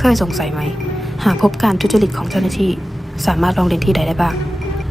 เคยสงสัยไหม หากพบการทุจริตของเจ้าหน้าที่ สามารถร้องเรียนที่ใดได้บ้าง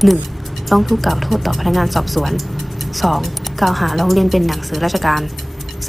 1. ร้องทุกข์กล่าวโทษต่อพนักงานสอบสวน 2. กล่าวหาร้องเรียนเป็นหนังสือราชการ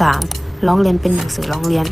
3. ร้องเรียนเป็นหนังสือร้องเรียน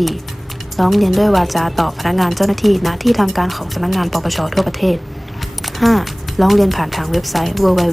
4. ร้องเรียนด้วยวาจาต่อพนักงานเจ้าหน้าที่ณที่ทำการของสำนักงานปปชทั่วประเทศ 5. ร้องเรียนผ่านทางเว็บไซต์ www.nacc.go.th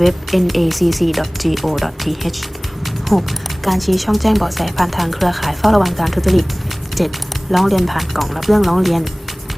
6. การชี้ช่องแจ้งเบาะแสผ่านทางเครือข่ายเฝ้าระวังการทุจริต 7. ร้องเรียนผ่านกล่องรับเรื่องร้องเรียน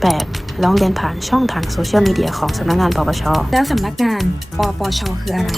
8. ร้องเรียนผ่านช่องทางโซเชียลมีเดียของสำนักงานปปช แล้วสำนักงานปปช คืออะไร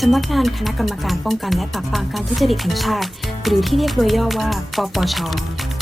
สำนักงานคณะกรรมการป้องกันและปราบปรามการทุจริตแห่งชาติ หรือที่เรียกโดยย่อว่า ปปช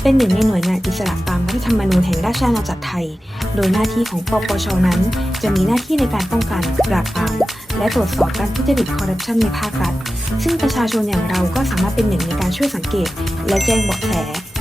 เป็นหนึ่งในหน่วยงานอิสระตามรัฐธรรมนูญแห่งราชอาณาจักรไทย โดยหน้าที่ของปปชนั้น จะมีหน้าที่ในการป้องกัน ปราบปราม และตรวจสอบการทุจริตคอร์รัปชันในภาครัฐ ซึ่งประชาชนอย่างเราก็สามารถเป็นหนึ่งในการช่วยสังเกต และแจ้งเบาะแส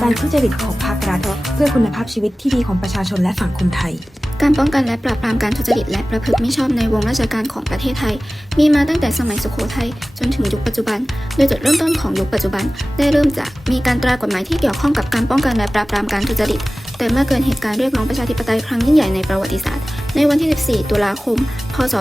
การทุจริตของภาครัฐ เพื่อคุณภาพชีวิตที่ดีของประชาชนและสังคมไทย การป้องกันและปราบปรามการทุจริตและประพฤติมิชอบในวงราชการของประเทศไทย มีมาตั้งแต่สมัยสุโขทัยจนถึงยุคปัจจุบัน โดยจุดเริ่มต้นของยุคปัจจุบัน ได้เริ่มจากมีการตรากฎหมายที่เกี่ยวข้องกับการป้องกันและปราบปรามการทุจริต แต่เมื่อเกิดเหตุการณ์เรียกร้องประชาธิปไตยครั้งยิ่งใหญ่ในประวัติศาสตร์ ในวันที่ 14 ตุลาคม พศ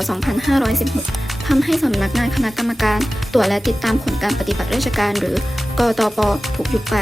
2516ทำให้สำนักงานคณะกรรมการตรวจและติดตามผลการปฏิบัติราชการ หรือกตปถูกยุบไป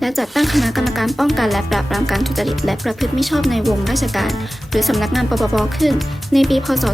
และจัดตั้งคณะกรรมการป้องกันและปราบปรามการทุจริตและประพฤติมิชอบในวงราชการ หรือสำนักงานปปปขึ้น ในปี พศ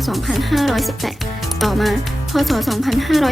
2518 ต่อมา พศ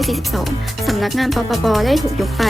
2542 สำนักงานปปปได้ถูกยุบไป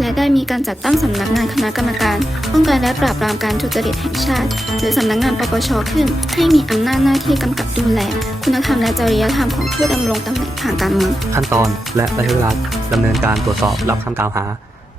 และได้มีการจัดตั้งสำนักงานคณะกรรมการ ป้องกันและปราบปรามการทุจริตแห่งชาติ หรือสำนักงานปปชขึ้น ให้มีอำนาจหน้าที่กำกับดูแล คุณธรรมและจริยธรรมของผู้ดำรงตำแหน่งทางการเมืองขั้นตอนและระยะเวลาดำเนินการตรวจสอบรับคำกล่าวหา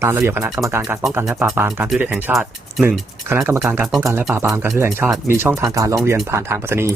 ตามระเบียบคณะกรรมการการป้องกันและปราบปรามการทุจริตแห่งชาติ 1. คณะกรรมการการป้องกันและปราบปรามการทุจริตแห่งชาติมีช่องทางการร้องเรียนผ่านทางไปรษณีย์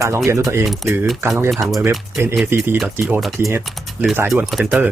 การร้องเรียนด้วยตัวเอง หรือการร้องเรียนผ่านเว็บ nacc.go.th หรือสายด่วน call center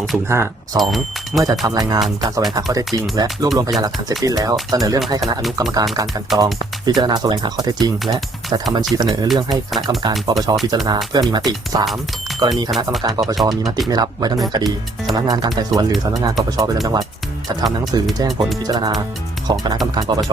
1205 2. เมื่อจัดทำรายงานการแสวงหาข้อเท็จจริง และรวบรวมพยานหลักฐานเสร็จสิ้นแล้ว เสนอเรื่องให้คณะอนุกรรมการการกันกรอง พิจารณาแสวงหาข้อเท็จจริง และจัดทำบัญชีเสนอเรื่องให้คณะกรรมการปปชพิจารณาเพื่อมีมติ 3. กรณีคณะกรรมการปปชมีมติไม่รับไว้ดำเนินคดีสำนักงานการไต่สวนหรือสำนักงานปปชประจำจังหวัดจัดทำหนังสือแจ้งผลพิจารณาของคณะกรรมการปปช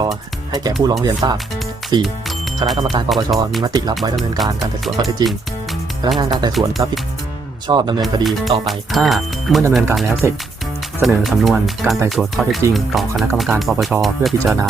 ให้แก่ผู้ร้องเรียนทราบ 4. คณะกรรมการปปชมีมติรับไว้ดำเนินการการไต่สวนข้อเท็จจริงพนักงานการไต่สวนรับผิดชอบดำเนินคดีต่อไป 5. เมื่อดำเนินการแล้วเสร็จ เสนอสำนวนการไต่สวนข้อเท็จจริง ต่อคณะกรรมการปปชเพื่อพิจารณา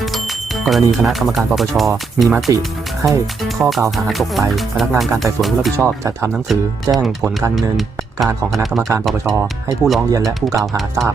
6. กรณีคณะกรรมการปปชมีมติ ให้ข้อกล่าวหาตกไป พนักงานการไต่สวนผู้รับผิดชอบจัดทำหนังสือ แจ้งผลการดำเนินการของคณะกรรมการปปชให้ผู้ร้องเรียนและผู้กล่าวหาทราบ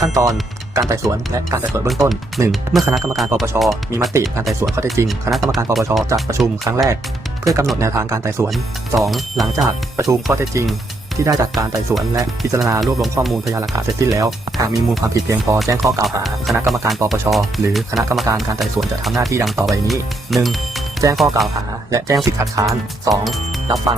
ขั้นตอนการไต่สวนและการไต่สวนเบื้องต้น 1. เมื่อคณะกรรมการปปช มีมติการไต่สวนข้อเท็จจริง คณะกรรมการปปชจัดประชุมครั้งแรก เพื่อกำหนดแนวทางการไต่สวน 2. หลังจากประชุมข้อเท็จจริง ที่ได้จัดการไต่สวนและพิจารณารวบรวมข้อมูลพยานหลักฐานเสร็จสิ้นแล้ว หากมีมูลความผิดเพียงพอแจ้งข้อกล่าวหา คณะกรรมการปปช หรือคณะกรรมการการไต่สวนจะทำหน้าที่ดังต่อไปนี้ 1. แจ้งข้อกล่าวหา และแจ้งสิทธิคัดค้าน 2. รับฟัง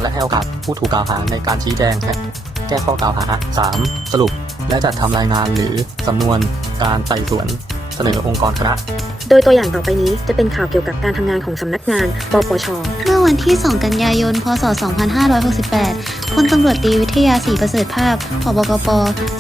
และให้โอกาสผู้ถูกกล่าวหาในการชี้แจงและแก้ข้อกล่าวหา 3. สรุป และจัดทำรายงานหรือสำนวนการไต่สวนเสนอองค์กรคณะโดยตัวอย่างต่อไปนี้จะเป็นข่าวเกี่ยวกับการทำงานของสำนักงาน ปปช เมื่อวันที่ 2 กันยายน พศ 2568 พลตำรวจตรีวิทยาศรีประเสริฐภาพผบกป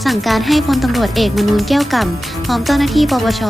สั่งการให้พลตำรวจเอกมนูนแก้วก่ำพ ร้อมเจ้าหน้าที่ปปช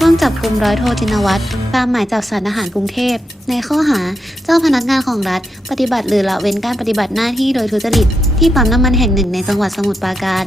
ร่วมจับกลุ่มร้อยโทจินวัตรตามหมายจับสารทหารกรุงเทพ ในข้อหาเจ้าพนักงานของรัฐ ปฏิบัติหรือละเว้นการปฏิบัติหน้าที่โดยทุจริต ที่ปั๊มน้ำมันแห่งหนึ่งในจังหวัดสมุทรปราการ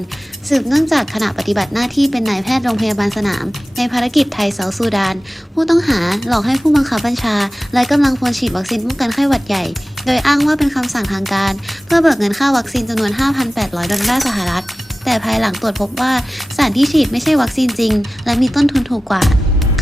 สืบเนื่องจากขณะปฏิบัติหน้าที่เป็นนายแพทย์โรงพยาบาลสนาม ในภารกิจไทยเซาท์ซูดาน ผู้ต้องหาหลอกให้ผู้บังคับบัญชา และกำลังพลฉีดวัคซีนป้องกันไข้หวัดใหญ่ โดยอ้างว่าเป็นคำสั่งทางการ เพื่อเบิกเงินค่าวัคซีนจำนวน 5,800 ดอลลาร์สหรัฐ แต่ภายหลังตรวจพบว่าสารที่ฉีดไม่ใช่วัคซีนจริง และมีต้นทุนถูกกว่า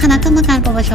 คณะกรรมการปปช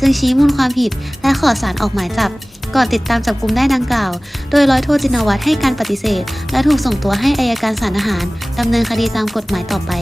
จึงชี้มูลความผิด และขอสารออกหมายจับ ก่อนติดตามจับกลุ่มได้ดังกล่าว โดยร้อยโทจินวัตรให้การปฏิเสธ และถูกส่งตัวให้อายการศาลทหารดำเนินคดีตามกฎหมายต่อไป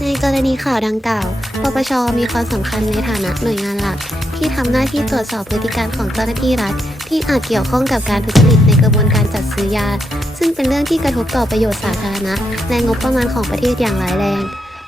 ในกรณีข่าวดังกล่าว ปปช มีความสำคัญในฐานะหน่วยงานหลัก ที่ทำหน้าที่ตรวจสอบพฤติการของเจ้าหน้าที่รัฐ ที่อาจเกี่ยวข้องกับการทุจริตในกระบวนการจัดซื้อยา ซึ่งเป็นเรื่องที่กระทบต่อประโยชน์สาธารณะ และงบประมาณของประเทศอย่างร้ายแรง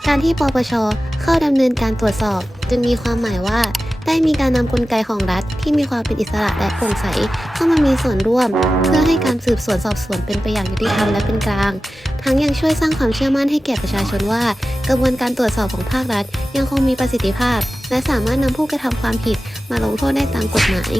การที่ปปช เข้าดำเนินการตรวจสอบ จึงมีความหมายว่า ได้มีการนำกลไกของรัฐที่มีความเป็นอิสระและโปร่งใส เข้ามามีส่วนร่วม เพื่อให้การสืบสวนสอบสวนเป็นไปอย่างยุติธรรมและเป็นกลาง ทั้งยังช่วยสร้างความเชื่อมั่นให้แก่ประชาชนว่า กระบวนการตรวจสอบของภาครัฐ ยังคงมีประสิทธิภาพ และสามารถนำผู้กระทำความผิดมาลงโทษได้ตามกฎหมาย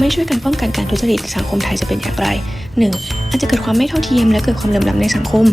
ไม่ช่วยกันป้องกันการทุจริตสังคมไทยจะเป็นอย่างไร 1. อาจจะเกิดความไม่เท่าเทียมและเกิดความเหลื่อมล้ำในสังคม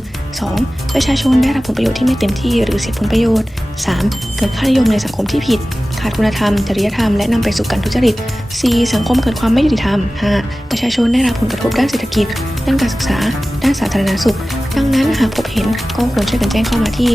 2. ประชาชนได้รับผลประโยชน์ที่ไม่เต็มที่หรือเสียผลประโยชน์ 3. เกิดค่านิยมในสังคมที่ผิด ขาดคุณธรรม จริยธรรมและนำไปสู่การทุจริต 4. สังคมเกิดความไม่ยุติธรรม 5. ประชาชนได้รับผลกระทบด้านเศรษฐกิจ ด้านการศึกษา ด้านสาธารณสุข ดังนั้นหากพบเห็นก็ควรช่วยกันแจ้งเข้ามาที่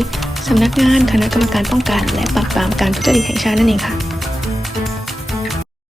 สำนักงานคณะกรรมการป้องกัน และปราบปรามการทุจริตแห่งชาตินั่นเองค่ะ